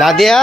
নাদিয়া?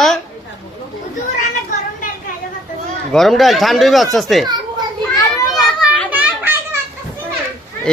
গরম ডাল, ঠান্ডা আস্তে আস্তে।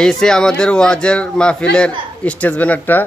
এই সে আমাদের ওয়াজের মাহফিলের স্টেজ ব্যানারটা,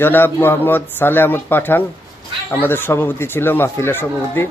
জনাব মোহাম্মদ সালে আহমদ পাঠান, আমাদের সভাপতি ছিল, মাহফিলের সভাপতি।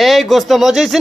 এই গোস্ত মজা হয়েছে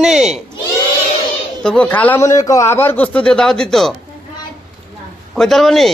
তবু খালামনির কও আবার গোস্ত দিয়ে দাও দিত। কইতার মানে?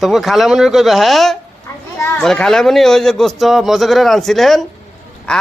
তবু খালামনির কইবে হ্যাঁ? বলে খালামনি ওই যে গোস্ত মজা করে রাঁধছিলেন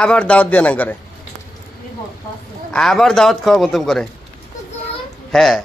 আবার দাওয়াত দিয়ে না করে আবার দাওয়াত খাওয়া মতন করে। হ্যাঁ।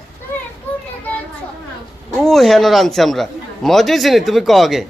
ও হেন রাঁধছি আমরা। মজা চিনি তুমি কও আগে।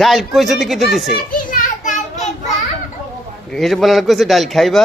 ডাল কইছে তো কিন্তু দিছে? এটা বলে কইছে ডাল খাইবা।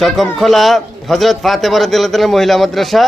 চকম খোলা, হজরত ফাতেমার দিল্লাতের মহিলা মাদ্রাসা।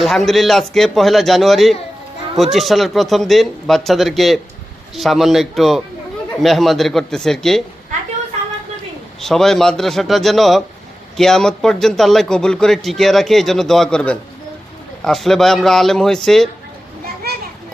আলহামদুলিল্লাহ, আজকে পহেলা জানুয়ারি, পঁচিশ সালের প্রথম দিন। বাচ্চাদেরকে সামান্য একটু মেহমানদারি করতেছে আর কি। সবাই মাদ্রাসাটা যেন কেয়ামত পর্যন্ত আল্লাহ কবুল করে টিকিয়ে রাখে, এই জন্য দোয়া করবেন। আসলে ভাই, আমরা আলেম হয়েছি।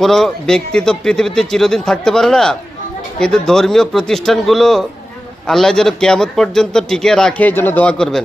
কোনো ব্যক্তি তো পৃথিবীতে চিরদিন থাকতে পারে না, কিন্তু ধর্মীয় প্রতিষ্ঠানগুলো আল্লাহ যেন কেয়ামত পর্যন্ত টিকে রাখে, এই জন্য দোয়া করবেন।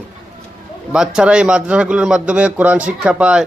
বাচ্চারা এই মাদ্রাসাগুলোর মাধ্যমে কোরআন শিক্ষা পায়,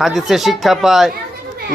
হাদিসের শিক্ষা পায়,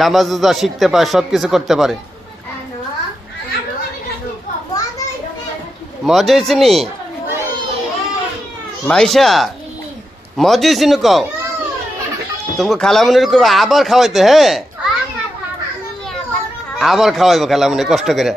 নামাজ শিখতে পায় সব কিছু করতে পারে। মজা হয়েছে নি? মাইশা, মজা কও? তোমাকে খালামনির করব আবার খাওয়াইতে হ্যাঁ? আবার খাওয়াইবো খালামনি, কষ্ট করে।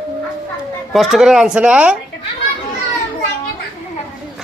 কষ্ট করে আনছে না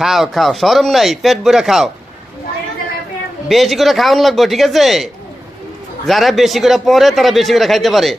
খাও খাও। সরম নাই, পেট ভরে খাও। বেশি করে খাওয়ান লাগবো, ঠিক আছে? যারা বেশি করে পরে, তারা বেশি করে খাইতে পারে।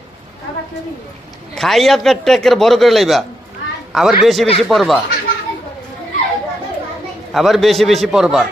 খাইয়া পেটটা একেবারে বড় করে লাইবা। আবার বেশি বেশি পড়বা আবার বেশি বেশি পড়বা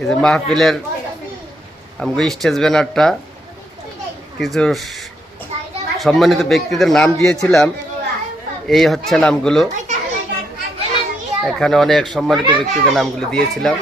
এই যে মাহফিলের আমাকে স্টেজ ব্যানারটা। কিছু সম্মানিত ব্যক্তিদের নাম দিয়েছিলাম। এই হচ্ছে নামগুলো। এখানে অনেক সম্মানিত ব্যক্তিদের নামগুলো দিয়েছিলাম।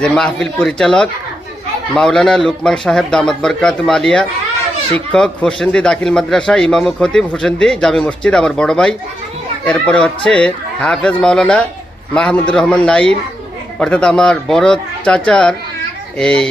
যে মাহফিল পরিচালক মাওলানা লুকমান সাহেব, দামাত বরকাত মালিয়া, শিক্ষক হোসেন্দি, দাখিল মাদ্রাসা, ইমাম খতিব হোসেন্দি, জামি মসজিদ, আমার বড় ভাই। এরপরে হচ্ছে হাফেজ মাওলানা মাহমুদুর রহমান নাইম অর্থাৎ আমার বড় চাচার এই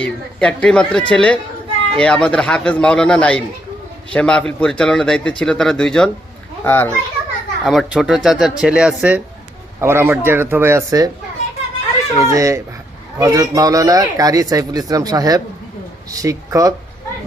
একটাই মাত্র ছেলে, এ আমাদের হাফেজ মাওলানা নাইম। সে মাহফিল পরিচালনার দায়িত্বে ছিল তারা দুইজন। আর আমার ছোট চাচার ছেলে আছে, আবার আমার জেঠাতো ভাই আছে। এই যে হজরত মাওলানা কারি সাইফুল ইসলাম সাহেব, শিক্ষক,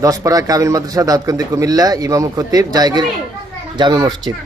দশপাড়া কামিল মাদ্রাসা দাউদকান্দি কুমিল্লা, ইমাম খতিব জায়গির জামি মসজিদ।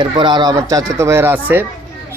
এরপর আরও আমার চাচাতো ভাইয়েরা আছে।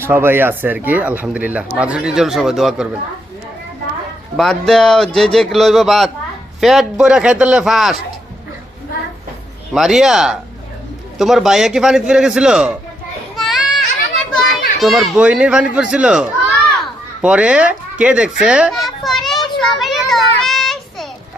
সবাই আছে আর কি আলহামদুলিল্লাহ। মাদ্রাসাটির জন্য সবাই দোয়া করবেন। বাদ দাও যে যে লইব বাদ। পেট বইরা খাইতে ফার্স্ট মারিয়া তোমার ভাইয়া কি পানিতে পড়ে গেছিল? তোমার বইনের পানিতে পড়ছিল? পরে কে দেখছে?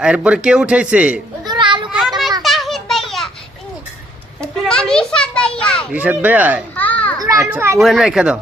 এরপরে কে উঠেছে রিশাদ ভাইয়া? আচ্ছা ওয়েন রেখে দাও।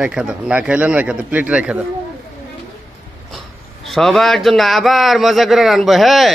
রেখে। দাও না খাইলে না রেখে দাও প্লেট রেখে দাও। সবার জন্য আবার মজা করে রানবো হ্যাঁ।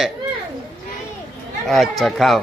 আচ্ছা খাও।